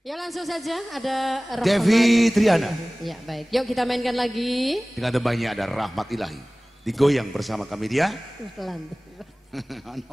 Ya langsung saja ada Rahmat. Devi Triana. Ya baik, yuk kita mainkan lagi. Dengan debannya ada Rahmat Ilahi. Digoyang bersama kami dia. Pelan.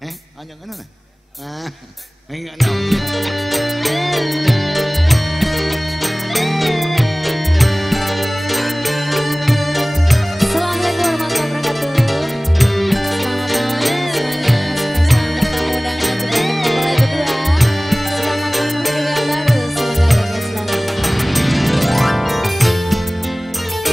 Eh, hanya kan Ah, enggak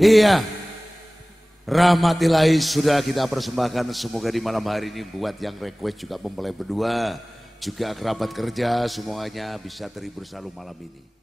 Iya. Rahmat ilahi sudah kita persembahkan semoga di malam hari ini buat yang request juga mempelai berdua juga kerabat kerja semuanya bisa terhibur selalu malam ini.